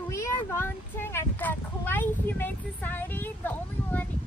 we are volunteering at the Kauai Humane Society, the only one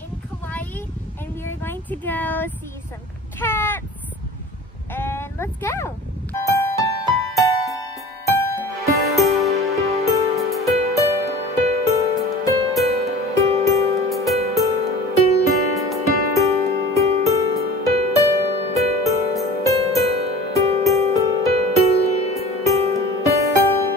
in Kauai, and we are going to go see some cats,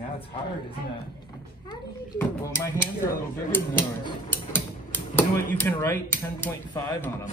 Now it's hard, isn't it? How do you do Well, my hands are a little bigger than yours. You know what? You can write 10.5 on them.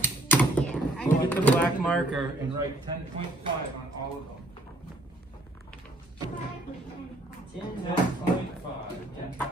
Yeah, I Go get the black marker and write 10.5 on all of them. 10.5. Yeah.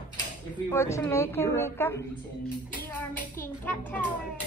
If we What you in making, Europe, Mika? it would be 10. We are making cat towers.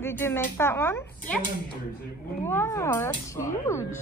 Did you make that one? Yep. Centimeters. It wouldn't be Wow, that's huge.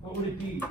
What would it be-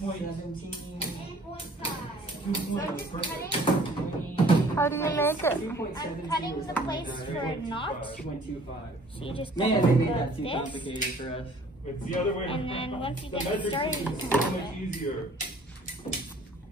What would it be? It's 2. 17. 8.5. So cutting, How do you make it? I'm cutting the place for a knot. 2.25. So you just cut Man, they made that too this. complicated for us. It's the other way And then once you the get it started, system you is can so much easier.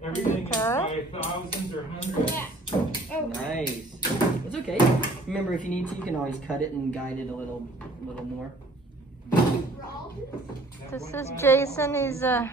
Everything is by thousands or hundreds. Yeah. Oh, Nice. It's okay. Remember, if you need to, you can always cut it and guide it a little, little more. This is Jason. He's a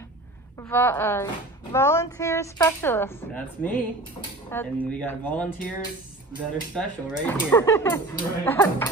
vo- uh, volunteer specialist. That's me. That's- And we got volunteers that are special right here.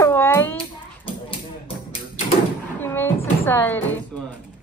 Right. At Humane Society. Nice one.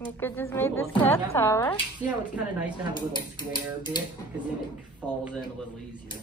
Mika just made this cat tower. See how it's kind of nice to have a little square bit because then it falls in a little easier.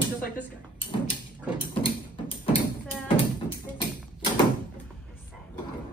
Just like this guy. Cool.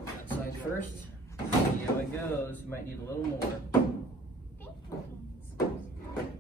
That side first. Goes. You might need a little more.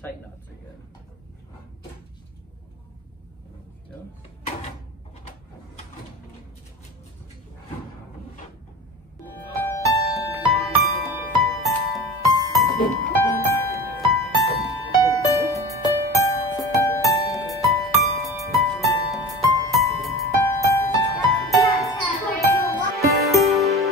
Tight knots are good. Go.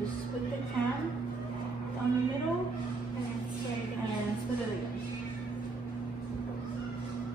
Just split the can down the middle and then straight and then split it again.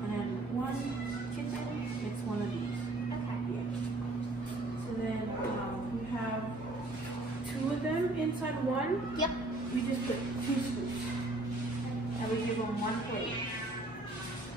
And then one kitten, it's one of these. Okay. So then um, we have two of them inside one. Yep. We just put two scoops. And we give them them one plate.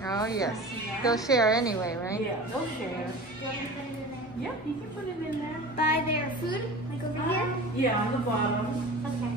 Oh, yes. See? They'll share anyway, right? Yeah, they'll share. Do you want to put it in there? Yep, you can put it in there. By their food, like over here? Yeah, on the bottom. Okay.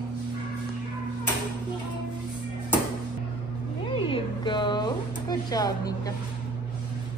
There you go. Good job, Nika.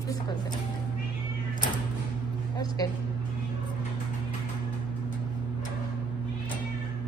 Just go there. That's good.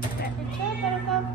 Good job, Buttercup.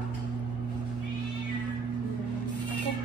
Okay.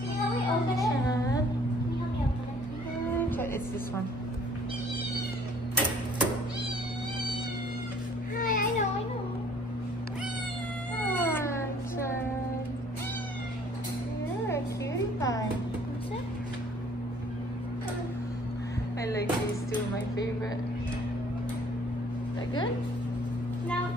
Can you help me open it? Can you help me open it? Okay, It's this one.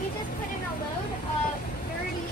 We just put in a load of dirty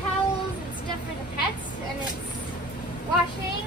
towels and stuff for the pets, and it's washing.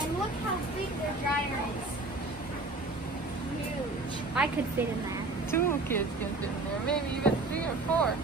And look how big their dryer is. Huge. I could fit in that. Two kids can fit in there, maybe even three or four.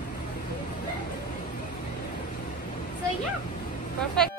So yeah. Perfect.